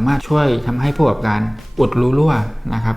ามารถช่วยทำให้ผู้ประกอบการอุดรูรั่วนะครับ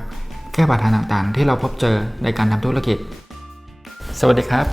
แก้ปัญหาต่างๆ ที่เราพบเจอในการทำธุรกิจ สวัสดีครับ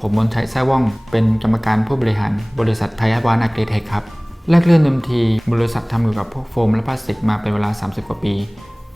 ผมมนชัยแซ่ว่อง เป็นกรรมการผู้บริหารบริษัทไทยวานาเกรเทคครับแรกเริ่มเดิมทีบริษัททำเกี่ยวกับพวกโฟมและพลาสติกมาเป็นเวลา 30 กว่าปี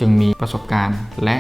จึงมีประสบการณ์และ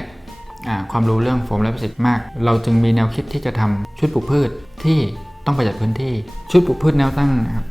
ความรู้เรื่องโฟมและพลาสติกมาก เราจึงมีแนวคิดที่จะทำชุดปลูกพืชที่ต้องประหยัดพื้นที่ ชุดปลูกพืชแนวตั้งนะครับ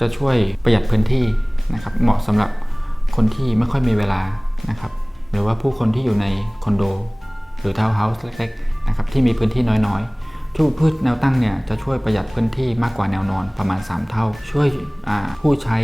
จะช่วยประหยัดพื้นที่นะครับเหมาะสำหรับ คนที่ไม่ค่อยมีเวลานะครับ หรือว่าผู้คนที่อยู่ในคอนโด หรือทาวน์เฮาส์เล็กๆนะครับที่มีพื้นที่น้อยๆชุดปลูพืชแนวตั้งเนี่ยจะช่วยประหยัดพื้นที่มากกว่าแนวนอนประมาณ 3 เท่า ช่วยผู้ใช้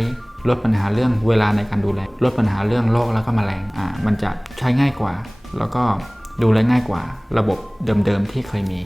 ลดปัญหาเรื่องเวลาในการดูแล ลดปัญหาเรื่องโรคแล้วก็แมลงอ่ามันจะใช้ง่ายกว่า แล้วก็ดูแลง่ายกว่า ระบบเดิมๆที่เคยมี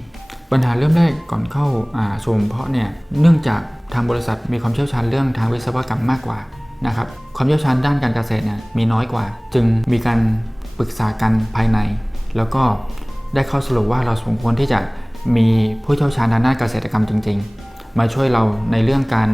ปัญหาเริ่มแรกก่อนเข้าอ่าส่วนเพาะเนี่ยเนื่องจากทางบริษัทมีความเชี่ยวชาญเรื่องทางวิศวกรรมมากกว่า นะครับความเชี่ยวชาญด้านการเกษตรเนี่ยมีน้อยกว่า จึงมีการปรึกษากันภายใน แล้วก็ได้เข้าสรุปว่าเราสมควรที่จะมีผู้เชี่ยวชาญทางด้านเกษตรกรรมจริง ๆ มาช่วยเราในเรื่องการ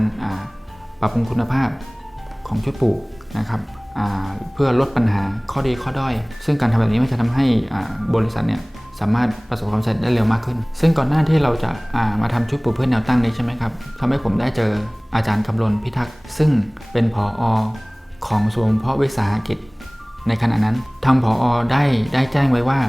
ปรับปรุงคุณภาพของชุดปลูกนะครับเพื่อลดปัญหาข้อดีข้อด้อย ซึ่งการทำแบบนี้มันจะทำให้บริษัทเนี่ย สามารถประสบความสำเร็จได้เร็วมากขึ้น ซึ่งก่อนหน้าที่เราจะามาทำชุดปลูกพืชแนวตั้งนี้ใช่ไหมครับทำให้ผมได้เจออาจารย์คำลนพิทักษ์ซึ่งเป็นผออของศูนย์เพาะวิสาหกิจ ในขณะนั้นทางผออได้ได้แจ้งไว้ว่า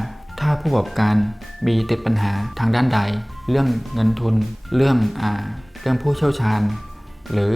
ถ้าผู้ประกอบการมีติดปัญหาทางด้านใด เรื่องเงินทุน เรื่องอเรื่องผู้เชี่ยวชาญ หรือ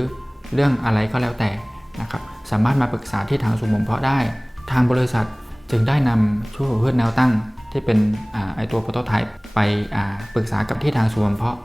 เรื่องอะไรก็แล้วแต่นะครับสามารถมาปรึกษาที่ทางศูนย์บ่มเพาะได้ ทางบริษัทจึงได้นำชุดปลูกพืชแนวตั้ง ที่เป็นอไอตัวโปรโตไทป์ไปปรึกษากับที่ทางศูนย์บ่มเพาะ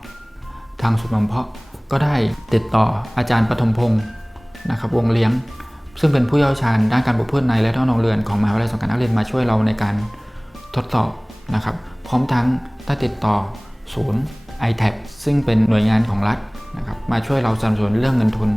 ทางศูนย์บ่มเพาะก็ได้ติดต่ออาจารย์ปฐมพงศ์นะครับวงเลี้ยง ซึ่งเป็นผู้เชี่ยวชาญด้านการปลูกพืชในและท่อนองเรือนของมหาวิทยาลัยสงขลานักเรียนมาช่วยเราในการทดสอบนะครับ พร้อมทั้งได้ติดต่อศูนย์ i t a c ซึ่งเป็นหน่วยงานของรัฐนะครับมาช่วยเราสนับสนุนเรื่องเงินทุน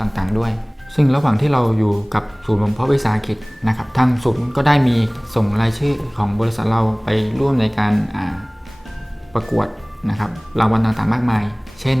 ต่างๆด้วย ซึ่งระหว่างที่เราอยู่กับศูนย์บ่มเพาะวิสาหกิจนะครับทางศูนย์ก็ได้มีส่งรายชื่อของบริษัทเราไปร่วมในการประกวดนะครับรางวัลต่างๆมากมาย เช่น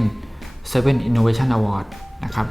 Seven Innovation Award นะครับ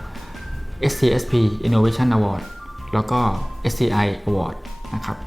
SCSP Innovation Award แล้วก็ SCI Award นะครับ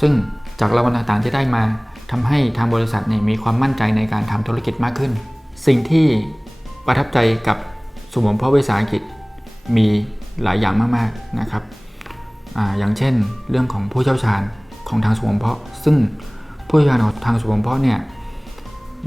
ซึ่งจากรางวัลต่างๆที่ได้มาทำให้ทางบริษัทเนี่ยมีความมั่นใจในการทำธุรกิจมากขึ้น สิ่งที่ประทับใจกับสมุนเพาะวิสาหกิจมี หลายอย่างมากๆนะครับออย่างเช่น เรื่องของผู้เชี่ยวชาญของทางสมุนเพาะ ซึ่งผู้เชี่ยวชาญของทางสมุนเพาะเนี่ย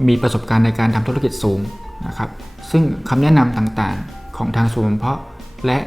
มีประสบการณ์ในการทำธุรกิจสูงนะครับซึ่งคำแนะนำต่างๆของทางศูนเพาะและ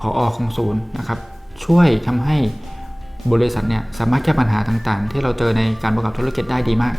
ผออของศูนย์นะครับช่วยทำให้บริษัทเนี่ยสามารถแก้ปัญหาต่างๆ ที่เราเจอในการประกอบธุรกิจได้ดีมาก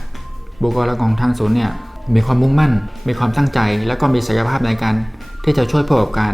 บุคลากรของทางศูนย์เนี่ยมีความมุ่งมั่น มีความตั้งใจ และก็มีศักยภาพในการที่จะช่วยผู้ประกอบการ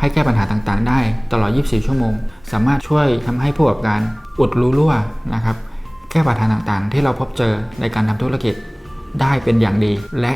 ให้แก้ปัญหาต่างๆ ได้ตลอด 24 ชั่วโมง สามารถช่วยทำให้ผู้ประกอบการอุดรูรั่วนะครับ แก้ปัญหาต่างๆ ที่เราพบเจอในการทำธุรกิจได้เป็นอย่างดี และ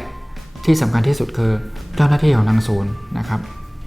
ที่สำคัญที่สุดคือ เจ้าหน้าที่ของทางศูนย์นะครับ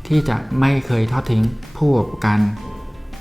ที่จะไม่เคยทอดทิ้งผู้ประกอบการ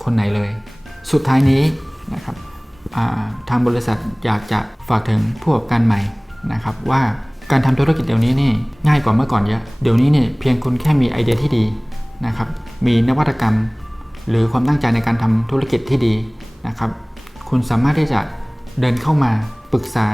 คนไหนเลย สุดท้ายนี้นะครับทางบริษัทอยากจะฝากถึงผู้ประกอบการใหม่นะครับว่าการทำธุรกิจเดี๋ยวนี้นี่ง่ายกว่าเมื่อก่อนเยอะ เดี๋ยวนี้เนี่ยเพียงคุณแค่มีไอเดียที่ดี นะครับมีนวัตกรรม หรือความตั้งใจในการทำธุรกิจที่ดีนะครับ คุณสามารถที่จะเดินเข้ามาปรึกษา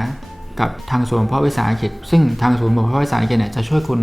กับทางศูนย์บ่มเพาะวิสาหกิจ ซึ่งทางศูนย์บ่มเพาะวิสาหกิจเนี่ยจะช่วยคุณ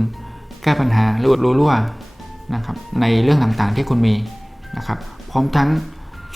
แก้ปัญหาหรืออุดรูรั่วนะครับในเรื่องต่างๆที่คุณมีนะครับ พร้อมทั้ง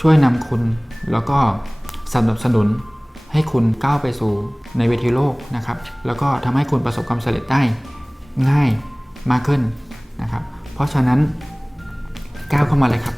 ช่วยนำคุณแล้วก็สนับสนุนให้คุณก้าวไปสู่ในเวทีโลกนะครับ แล้วก็ทำให้คุณประสบความสำเร็จได้ง่ายมากขึ้นนะครับ เพราะฉะนั้น ก้าวเข้ามาเลยครับ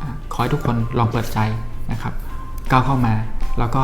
อขอให้ทุกคนลองเปิดใจนะครับ ก้าวเข้ามาแล้วก็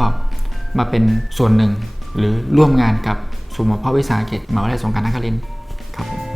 มาเป็นส่วนหนึ่งหรือร่วมงานกับศูนย์หมพ่อวิสาหกิจมหาวิทยาลัยสงขลานครินทร์ครับผม